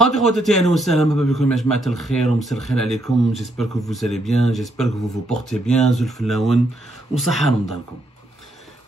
J'espère que vous allez bien, j'espère que vous vous portez bien,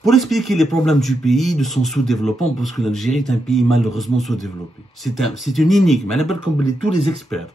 Pour expliquer les problèmes du pays, de son sous-développement, parce que l'Algérie est un pays malheureusement sous-développé. C'est une énigme, tous les experts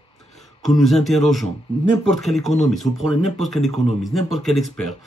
que nous interrogeons, n'importe quel économiste, vous prenez n'importe quel économiste, n'importe quel expert,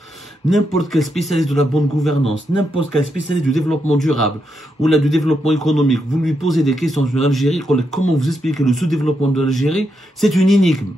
n'importe quel spécialiste de la bonne gouvernance, n'importe quel spécialiste du développement durable ou là, du développement économique, vous lui posez des questions sur l'Algérie, comment vous expliquez le sous-développement de l'Algérie, c'est une énigme.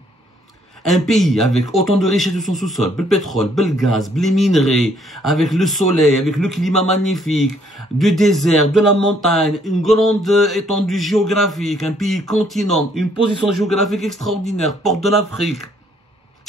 Un pays avec autant de richesses de son sous-sol, le pétrole, le gaz, les minerais, avec le soleil, avec le climat magnifique, du désert, de la montagne, une grande étendue géographique, un pays continent, une position géographique extraordinaire, porte de l'Afrique,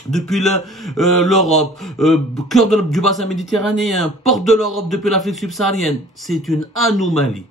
depuis euh, l'Europe, euh, cœur du bassin méditerranéen, porte de l'Europe depuis l'Afrique subsaharienne. C'est une anomalie.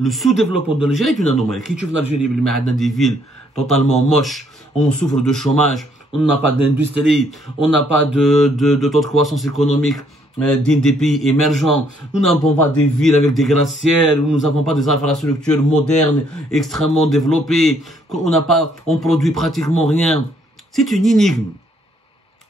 Le sous-développement de l'Algérie est une anomalie. Qui tu l'Algérie, des villes totalement moches, on souffre de chômage, on n'a pas d'industrie, on n'a pas de, de, de, taux de croissance économique euh, digne des pays émergents. Nous n'avons pas des villes avec des gratte-ciels, nous n'avons pas des infrastructures modernes, extrêmement développées, on n'a pas, on produit pratiquement rien. C'est une énigme.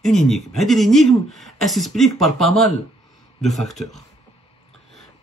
Une énigme. Cette énigme, elle s'explique par pas mal de facteurs.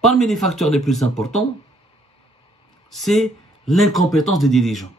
Parmi les facteurs les plus importants, c'est l'incompétence des dirigeants.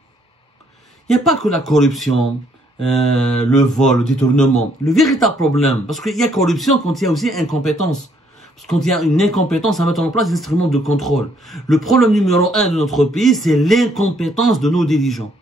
Il n'y a pas que la corruption, euh, le vol, le détournement. Le véritable problème, parce qu'il y a corruption quand il y a aussi incompétence. Parce quand il y a une incompétence à mettre en place des instruments de contrôle. Le problème numéro un de notre pays, c'est l'incompétence de nos dirigeants.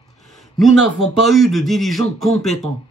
Nous n'avons pas eu de dirigeants compétents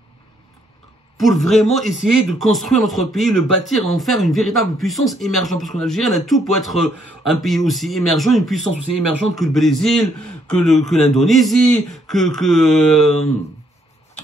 pour vraiment essayer de construire notre pays, le bâtir, en faire une véritable puissance émergente. Parce qu'en Algérie, elle a tout pour être euh, un pays aussi émergent, une puissance aussi émergente que le Brésil, que l'Indonésie, que, que,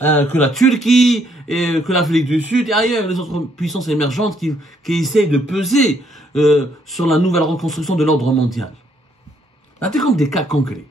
euh, euh, que la Turquie, et que l'Afrique du Sud, et ailleurs, les autres puissances émergentes qui, qui essayent de peser sur la nouvelle reconstruction de l'ordre mondial. Là, c'est comme des cas concrets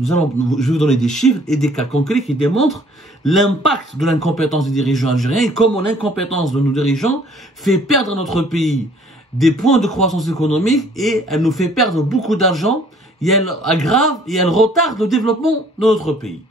nous allons, je vais vous donner des chiffres et des cas concrets qui démontrent l'impact de l'incompétence des dirigeants algériens et comment l'incompétence de nos dirigeants fait perdre à notre pays des points de croissance économique et elle nous fait perdre beaucoup d'argent et elle aggrave et elle retarde le développement de notre pays.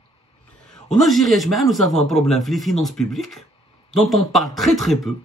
En Algérie, nous avons un problème, les finances publiques, dont on parle très très peu,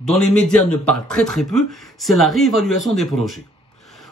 dont les médias ne parlent très très peu, c'est la réévaluation des projets.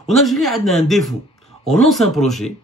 En Algérie, on a un défaut. On lance un projet,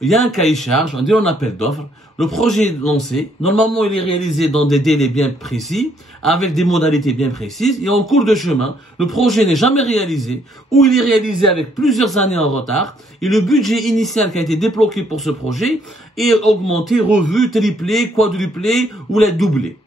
il y a un cahier charge, on dit un appel d'offres, le projet est lancé, normalement il est réalisé dans des délais bien précis, avec des modalités bien précises, et en cours de chemin, le projet n'est jamais réalisé, ou il est réalisé avec plusieurs années en retard, et le budget initial qui a été débloqué pour ce projet est augmenté, revu, triplé, quadruplé, ou l'a doublé.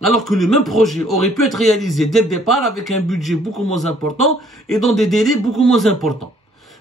Alors que le même projet aurait pu être réalisé dès le départ avec un budget beaucoup moins important et dans des délais beaucoup moins importants.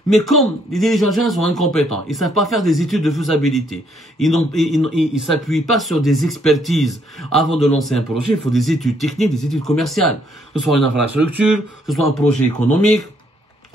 Mais comme les dirigeants sont incompétents, ils ne savent pas faire des études de faisabilité, ils ne ils, s'appuient pas sur des expertises avant de lancer un projet, il faut des études techniques, des études commerciales, que ce soit une infrastructure, que ce soit un projet économique,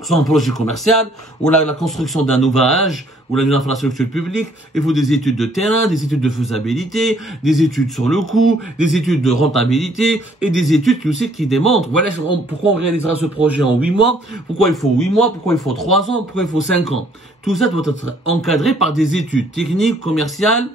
soit un projet commercial, ou la, construction d'un ouvrage, ou d'une infrastructure publique, il faut des études de terrain, des études de faisabilité, des études sur le coût, des études de rentabilité, et des études qui aussi qui démontrent, voilà pourquoi on réalisera ce projet en 8 mois, pourquoi il faut 8 mois, pourquoi il faut 3 ans, pourquoi il faut 5 ans. Tout ça doit être encadré par des études techniques, commerciales,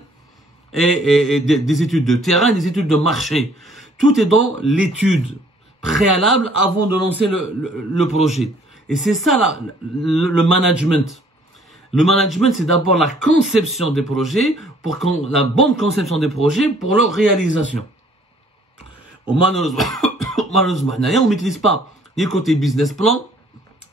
et, des, études de terrain, des études de marché. Tout est dans l'étude préalable avant de lancer le projet. Et c'est ça le, management. Le management, c'est d'abord la conception des projets, pour la bonne conception des projets pour leur réalisation. Malheureusement, on ne maîtrise pas ni le côté business plan,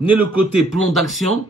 ni le côté plan d'action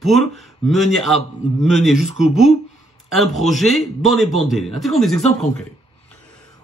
pour mener, jusqu'au bout un projet dans les bons délais. Comme des exemples concrets.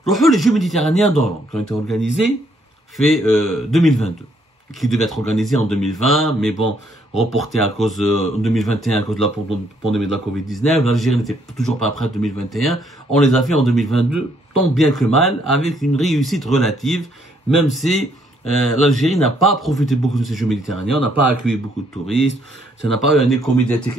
Les Jeux méditerranéens d'Oran, qui ont été organisés, fait 2022. Qui devait être organisé en 2020, mais bon, reporté à cause, euh, en 2021 à cause de la pandémie de la Covid-19. L'Algérie n'était toujours pas prête en 2021. On les a fait en 2022, tant bien que mal, avec une réussite relative, même si euh, l'Algérie n'a pas profité beaucoup de ces Jeux méditerranéens, n'a pas accueilli beaucoup de touristes, ça n'a pas eu un éco médiatique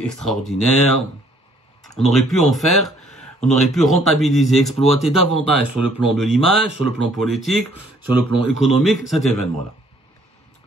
extraordinaire. On aurait pu en faire, on aurait pu rentabiliser, exploiter davantage sur le plan de l'image, sur le plan politique, sur le plan économique, cet événement-là.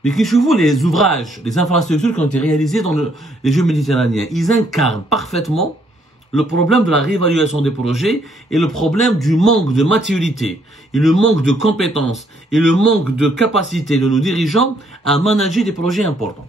Vous les ouvrages, les infrastructures qui ont été réalisées dans les Jeux méditerranéens, ils incarnent parfaitement le problème de la réévaluation des projets et le problème du manque de maturité et le manque de compétences et le manque de capacité de nos dirigeants à manager des projets importants.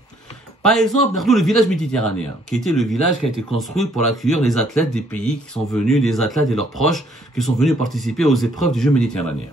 Par exemple, le village méditerranéen, qui était le village qui a été construit pour accueillir les athlètes des pays qui sont venus, les athlètes et leurs proches, qui sont venus participer aux épreuves du jeu méditerranéen.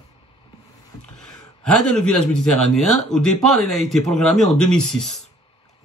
Le village méditerranéen, au départ, il a été programmé en 2006.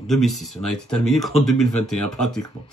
En 2006, on a été terminé qu'en 2021 pratiquement.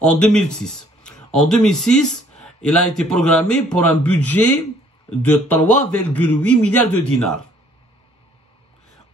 En 2006. En 2006, il a été programmé pour un budget de 3,8 milliards de dinars.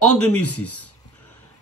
En 2006.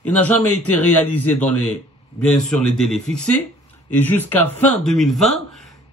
Il n'a jamais été réalisé dans les, bien sûr, les délais fixés. Et jusqu'à fin 2020,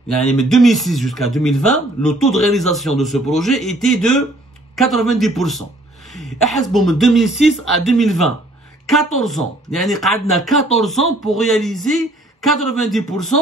mais 2006 jusqu'à 2020, le taux de réalisation de ce projet était de 90%. De 2006 à 2020, 14 ans. Y a 14 ans pour réaliser 90%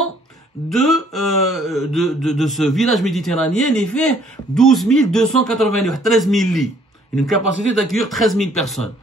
de, euh, de, de, de, ce village méditerranéen. Il fait 12 289, 13 000 lits. Une capacité d'accueillir 13 000 personnes.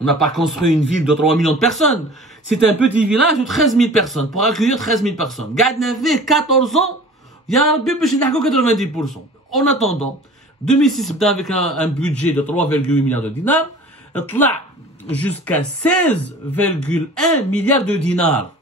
On n'a pas construit une ville de 3 millions de personnes. C'est un petit village de 13 000 personnes, pour accueillir 13 000 personnes. Gadna fait 14 ans, il y a un 90%. En attendant, 2006, avec un, budget de 3,8 milliards de dinars, là, jusqu'à 16,1 milliards de dinars.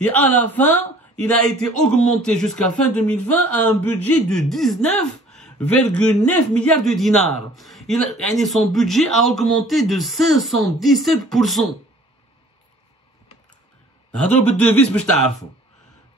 Et à la fin, il a été augmenté jusqu'à fin 2020 à un budget de 19,9 milliards de dinars il son budget a augmenté de 517%.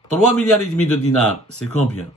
3 milliards et demi de dinars, c'est combien?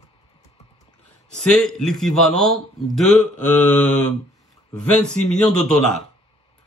C'est l'équivalent de euh, 26 millions de dollars.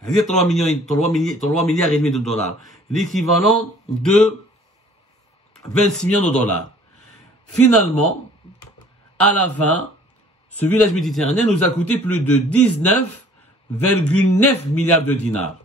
3, millions, 3, milliards, 3 milliards et demi de dollars. L'équivalent de 26 millions de dollars. Finalement, à la fin, ce village méditerranéen nous a coûté plus de 19,9 milliards de dinars.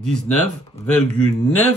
19,9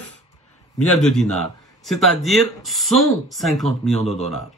milliards de dinars, c'est-à-dire 150 millions de dollars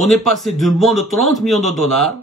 on est passé de moins de 30 millions de dollars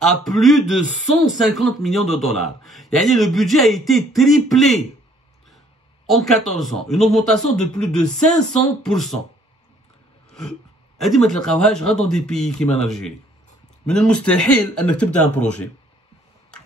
à plus de 150 millions de dollars. Et le budget a été triplé en 14 ans, une augmentation de plus de 500%. Elle dit, mais dans des pays qui managent. Mais le mustahil, elle un projet.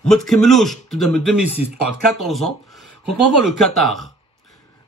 Mais 2006, 14 ans. Quand on voit le Qatar,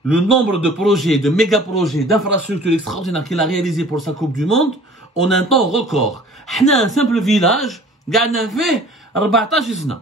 le nombre de projets, de méga projets, d'infrastructures extraordinaires qu'il a réalisé pour sa Coupe du Monde, en un temps record حنا un simple village قعدنا فيه 14 سنه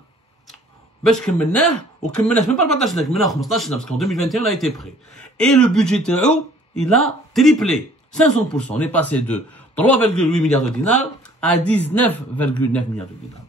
باش كملناه وكملناه même pas 14 سنه كملناه 15 سنه parce qu'en 2021 on a été prêt et le budget تاعو il a triplé 500%. On est passé de 3,8 milliards de dinars à 19,9 milliards de dinars.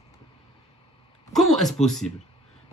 Comment est-ce possible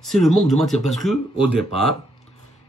C'est le manque de matière. Parce que, au départ,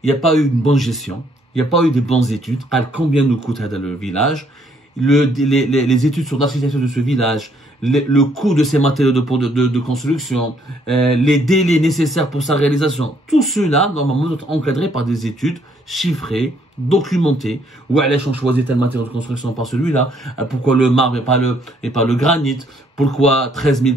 il n'y a pas eu une bonne gestion. Il n'y a pas eu de bonnes études. Combien nous coûte le village Le, les, études sur l'architecture de ce village, le, coût de ces matériaux de, construction, euh, les délais nécessaires pour sa réalisation, tout cela, normalement, doit être encadré par des études chiffrées, documentées. Où est-ce qu'on choisit tel matériau de construction par celui-là. Euh, Pourquoi le marbre et pas le, et pas le granit? Pourquoi 13 000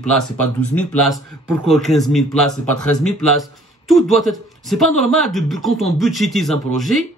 places et pas 12 000 places? Pourquoi 15 000 places et pas 13 000 places? Tout doit être... C'est pas normal de, quand on budgétise un projet,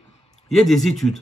il y a des études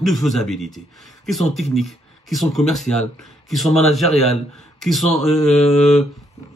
de faisabilité qui sont techniques, qui sont commerciales, qui sont managériales, qui sont... Euh,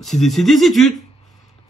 c'est des, des, études.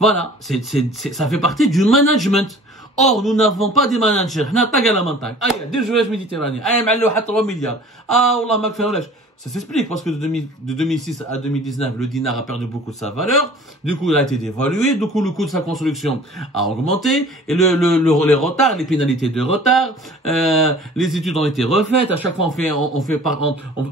Voilà, c'est, ça fait partie du management. Or, nous n'avons pas des managers. On a ah, des joueurs méditerranéens. Ah, 3 milliards. Ah, Allah, ça s'explique parce que de, 2006 à 2019, le dinar a perdu beaucoup de sa valeur. Du coup, il a été dévalué. Du coup, le coût de sa construction a augmenté. Et le, le, les retards, les pénalités de retard, euh, les études ont été refaites. À chaque fois, on fait, on, fait par, on, on,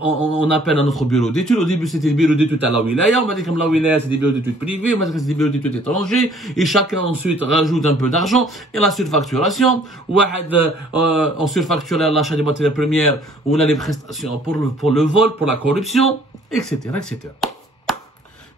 on, appelle à notre bureau d'études. Au début, c'était le bureau d'études à la wilaya. On va dire comme la wilaya, c'est des bureaux d'études privés. On va dire que c'est des bureaux d'études étrangers. Et chacun ensuite rajoute un peu d'argent. Et la surfacturation. Euh, on surfacture l'achat des matériaux premières. On a les prestations pour le, pour le vol pour la corruption, etc., etc.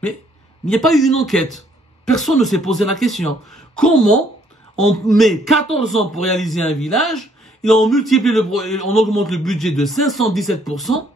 Mais il n'y a pas eu une enquête. Personne ne s'est posé la question. Comment on met 14 ans pour réaliser un village, et on multiplie le, on augmente le budget de 517%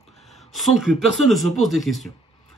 sans que personne ne se pose des questions.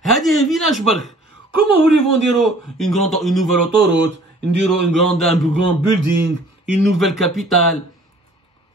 un village, comment voulez-vous dire une grande, une nouvelle autoroute, une, grande, un grand building, une nouvelle capitale?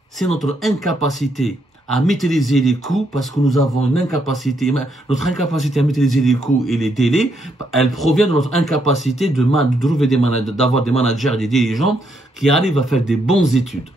C'est notre incapacité à maîtriser les coûts parce que nous avons une incapacité, notre incapacité à maîtriser les coûts et les délais, elle provient de notre incapacité de, de trouver des managers, d'avoir des managers des dirigeants qui arrivent à faire des bonnes études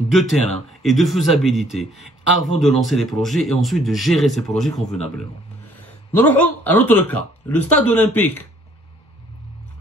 de terrain et de faisabilité avant de lancer les projets et ensuite de gérer ces projets convenablement. Nous avons un autre cas, le stade olympique.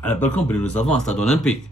À la nous avons un stade olympique,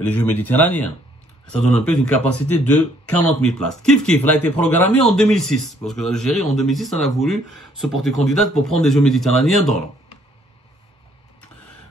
les Jeux méditerranéens. Le stade olympique une capacité de 40 000 places. Kif Kif, a été programmé en 2006, parce que l'Algérie, en 2006, on a voulu se porter candidate pour prendre les Jeux méditerranéens dans l'an.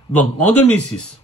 Donc, en 2006,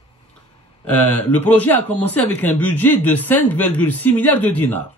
euh, le projet a commencé avec un budget de 5,6 milliards de dinars.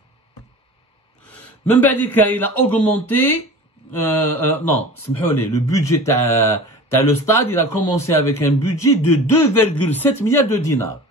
Même il a augmenté euh, euh, non, le budget t'as le stade, il a commencé avec un budget de 2,7 milliards de dinars.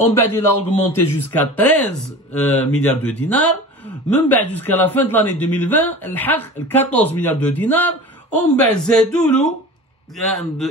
En bas, il a augmenté jusqu'à 13 euh, milliards de dinars. Même jusqu'à la fin de l'année 2020, il 14 milliards de dinars. Bas,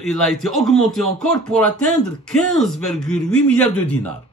il a été augmenté encore pour atteindre 15,8 milliards de dinars.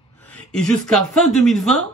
Et jusqu'à fin 2020,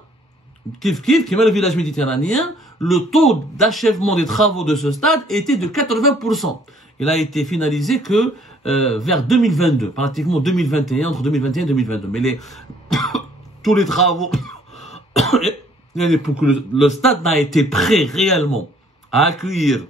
Kif Kif, qui est le village méditerranéen, le taux d'achèvement des travaux de ce stade était de 80%. Il a été finalisé que euh, vers 2022, pratiquement 2021, entre 2021 et 2022. Mais les, tous les travaux, que le, stade n'a été prêt réellement à accueillir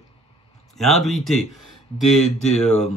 et à abriter des, des, euh,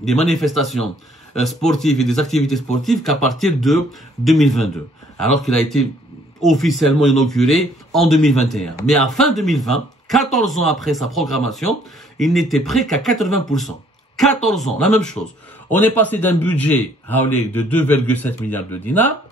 manifestations euh, sportives et des activités sportives qu'à partir de 2022. Alors qu'il a été officiellement inauguré en 2021. Mais à fin 2020, 14 ans après sa programmation, il n'était prêt qu'à 80%. 14 ans, la même chose. On est passé d'un budget de 2,7 milliards de dinars,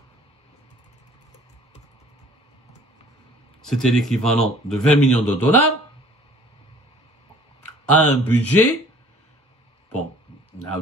c'était l'équivalent de 20 millions de dollars, à un budget, bon, à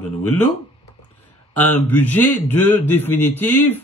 un budget de définitive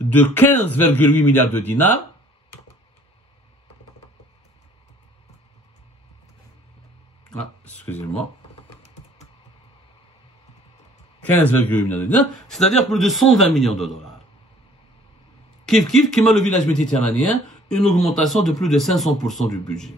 de 15,8 milliards de dinars. Ah, excusez-moi. 15,8 milliards de dinars, c'est-à-dire plus de 120 millions de dollars. Kif Kif, qui met le village méditerranéen, une augmentation de plus de 500% du budget.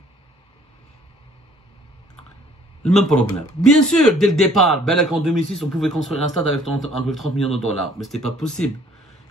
Le même problème. Bien sûr, dès le départ, en 2006, on pouvait construire un stade avec 30, 30 millions de dollars, mais ce n'était pas possible.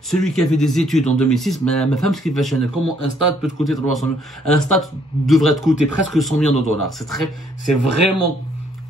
Celui qui a fait des études en 2006, mais ma femme, ce qu'il fait Chanel, comment un stade peut te coûter 300 millions Un stade devrait te coûter presque 100 millions de dollars. C'est très, c'est vraiment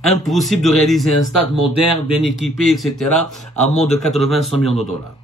impossible de réaliser un stade moderne, bien équipé, etc., à moins de 80-100 millions de dollars.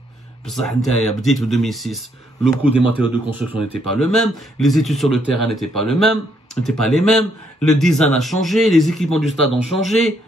Parce que, 2006, le coût des matériaux de construction n'était pas le même, les études sur le terrain n'étaient pas le même, n'étaient pas les mêmes, le design a changé, les équipements du stade ont changé.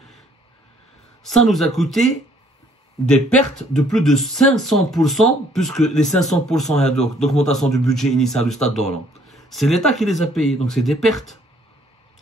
Ça nous a coûté des pertes de plus de 500%, puisque les 500% d'augmentation du budget initial du Stade d'Orléans, c'est l'État qui les a payés, donc c'est des pertes.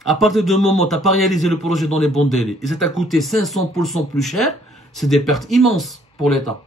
À partir du moment où tu n'as pas réalisé le projet dans les bons délais, et ça t'a coûté 500% plus cher, c'est des pertes immenses pour l'État.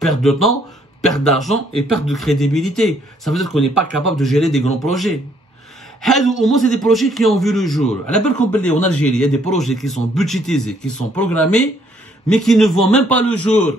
Perte de temps, perte d'argent et perte de crédibilité. Ça veut dire qu'on n'est pas capable de gérer des grands projets. Au moins, c'est des projets qui ont vu le jour. À la belle en Algérie, il y a des projets qui sont budgétisés, qui sont programmés, mais qui ne voient même pas le jour.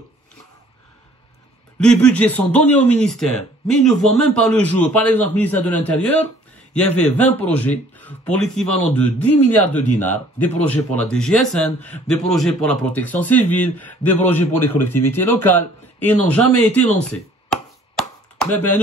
Les budgets sont donnés au ministère, mais ils ne voient même pas le jour. Par exemple, le ministère de l'Intérieur, il y avait 20 projets pour l'équivalent de 10 milliards de dinars, des projets pour la DGSN, des projets pour la protection civile, des projets pour les collectivités locales, et n'ont jamais été lancés. Mais ben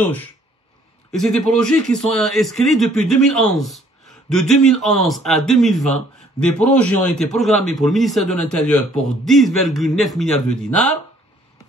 Et c'est des projets qui sont inscrits depuis 2011. De 2011 à 2020, des projets ont été programmés pour le ministère de l'Intérieur pour 10,9 milliards de dinars.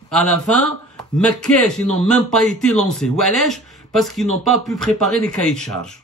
À la fin, mais ils n'ont même pas été lancés. Wesh, parce qu'ils n'ont pas pu préparer les cahiers de charges.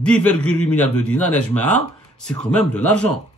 10,8 milliards de dinars, c'est quand même de l'argent.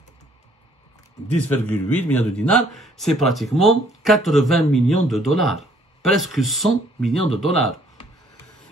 10,8 milliards de dinars, c'est pratiquement 80 millions de dollars. Presque 100 millions de dollars.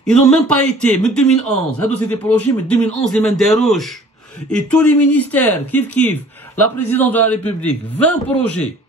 Ils n'ont même pas été, mais 2011, c'est des projets, mais 2011, les mains des rouges. Et tous les ministères, kiff kiff, la présidence de la République, 20 projets,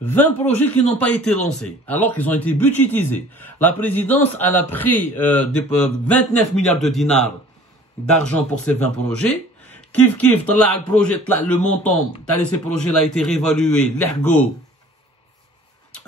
20 projets qui n'ont pas été lancés, alors qu'ils ont été budgétisés. La présidence, a pris euh, 29 euh, milliards de dinars d'argent pour ces 20 projets. Kif kif, le le montant, ces projets a été réévalué, l'ergo,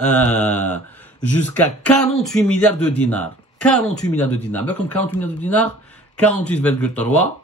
euh, jusqu'à 48 milliards de dinars. 48 milliards de dinars. Comme 48 milliards de dinars, 48,3,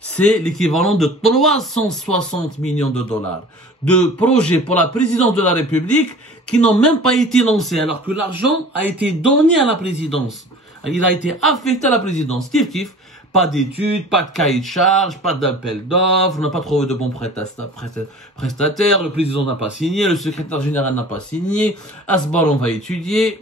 c'est l'équivalent de 360 millions de dollars de projets pour la présidence de la République qui n'ont même pas été lancés alors que l'argent a été donné à la présidence. Il a été affecté à la présidence. Steve Kiff, pas d'études, pas de cahier de charge, pas d'appel d'offres, on n'a pas trouvé de bons prestataires, le président n'a pas signé, le secrétaire général n'a pas signé, Asbar on va étudier,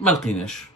Malkinesh.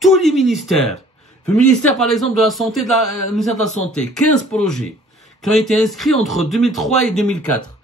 Tous les ministères, le ministère par exemple de la santé, de la, euh, ministère de la santé, 15 projets qui ont été inscrits entre 2003 et 2004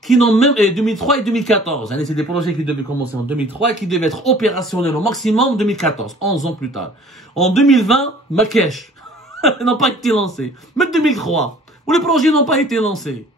qui n'ont même, et 2003 et 2014. C'est des projets qui devaient commencer en 2003 et qui devaient être opérationnels au maximum en 2014, 11 ans plus tard. En 2020, Makesh n'ont pas été lancés. Même 2003, où les projets n'ont pas été lancés.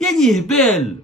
Yanni belle.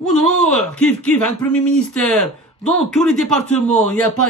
Ou non, qui, qui le premier ministère. Dans tous les départements, il n'y a pas,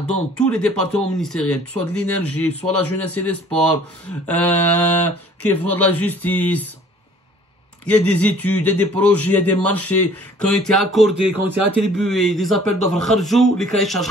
dans tous les départements ministériels, soit de l'énergie, soit la jeunesse et les sports, euh, qui font de la justice, il y a des études, il y a des projets, il y a des marchés qui ont été accordés, qui ont été attribués, des appels d'offres les cahiers charges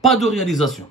pas de réalisation.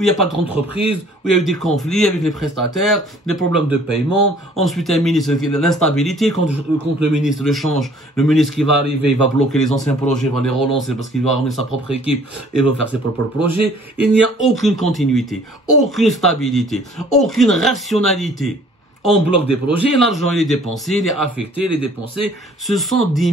Où il n'y a pas d'entreprise, où il y a eu des conflits avec les prestataires, des problèmes de paiement, ensuite un ministre, l'instabilité, quand, le ministre le change, le ministre qui va arriver, il va bloquer les anciens projets, il va les relancer parce qu'il va ramener sa propre équipe et va faire ses propres projets. Il n'y a aucune continuité, aucune stabilité, aucune rationalité on bloque des projets, l'argent est dépensé, il est affecté, il est dépensé. Ce sont des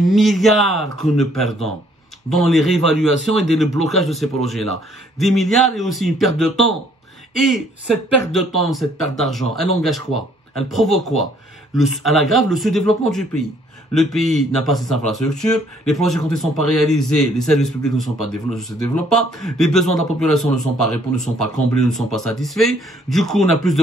milliards que nous perdons dans les réévaluations et dans le blocage de ces projets-là. Des milliards et aussi une perte de temps. Et cette perte de temps, cette perte d'argent, elle engage quoi? Elle provoque quoi? Le, Elle aggrave le sous-développement du pays. Le pays n'a pas ses infrastructures, les projets ils ne sont pas réalisés, les services publics ne sont pas ne se développent pas, les besoins de la population ne sont pas répondus, ne sont pas comblés, ne sont pas satisfaits. Du coup, on a plus de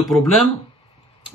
problèmes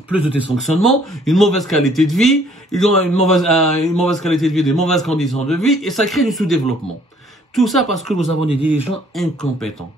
plus de dysfonctionnement, une mauvaise qualité de vie, ils ont une mauvaise, une mauvaise qualité de vie, des mauvaises conditions de vie, et ça crée du sous-développement. Tout ça parce que nous avons des dirigeants incompétents.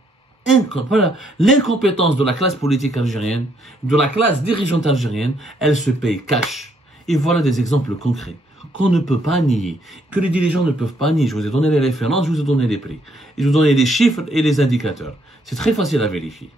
L'incompétence de la classe politique algérienne, de la classe dirigeante algérienne, elle se paye cash. Et voilà des exemples concrets qu'on ne peut pas nier, que les dirigeants ne peuvent pas nier. Je vous ai donné les références, je vous ai donné les prix. je vous ai donné les chiffres et les indicateurs. C'est très facile à vérifier.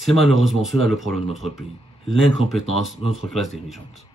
C'est malheureusement cela le problème de notre pays, l'incompétence de notre classe dirigeante.